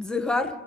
Дзигар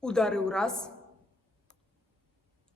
ударив раз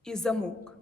і замовк.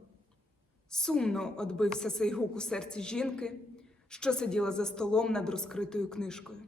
Сумно одбився цей гук у серці жінки, що сиділа за столом над розкритою книжкою.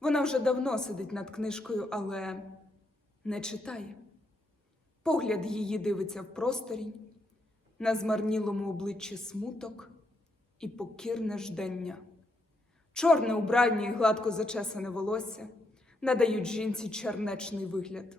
Вона вже давно сидить над книжкою, але не читає. Погляд її дивиться в просторі, на змарнілому обличчі смуток і покірне ждання. Чорне убрання і гладко зачесане волосся надають жінці чернечний вигляд.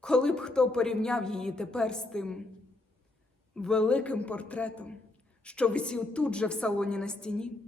Коли б хто порівняв її тепер з тим великим портретом, що висів тут же в салоні на стіні,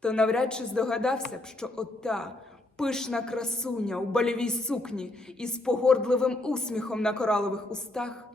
то навряд чи здогадався б, що ота пишна красуня у больовій сукні із погордливим усміхом на коралових устах,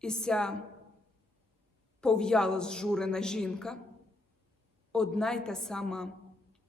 і ся пов'яла зжурена жінка, одна й та сама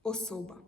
особа.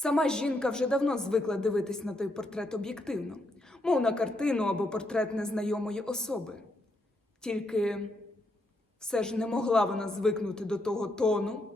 Сама жінка вже давно звикла дивитись на той портрет об'єктивно, мов на картину або портрет незнайомої особи. Тільки все ж не могла вона звикнути до того тону,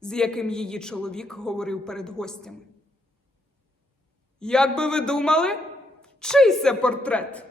з яким її чоловік говорив перед гостями. Як би ви думали, чий це портрет?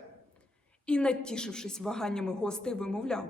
І, натішившись ваганнями гостей, вимовляв.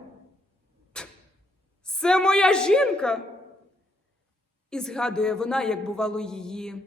Це моя жінка. І згадує вона, як бувало її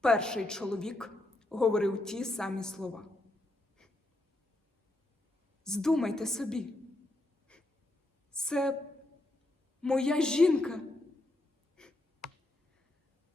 перший чоловік говорив ті самі слова. Здумайте собі, це моя жінка.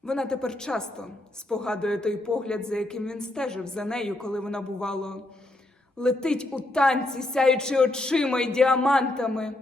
Вона тепер часто спогадує той погляд, за яким він стежив за нею, коли вона, бувало, летить у танці, сяючи очима й діамантами.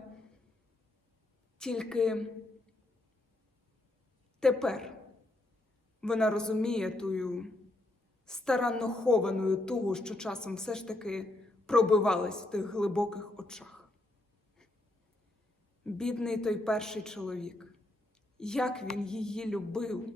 Тільки Тепер вона розуміє тую старанно хованою тугу, що часом все ж таки пробивалась в тих глибоких очах. Бідний той перший чоловік, як він її любив.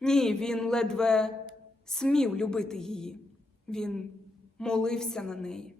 Ні, він ледве смів любити її. Він молився на неї.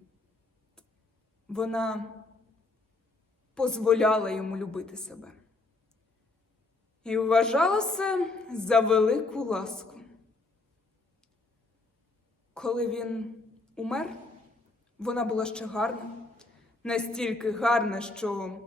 Вона дозволяла йому любити себе і вважала це за велику ласку. Коли він умер, вона була ще гарна, настільки гарна, що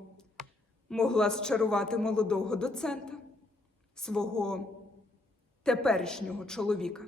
могла зчарувати молодого доцента, свого теперішнього чоловіка.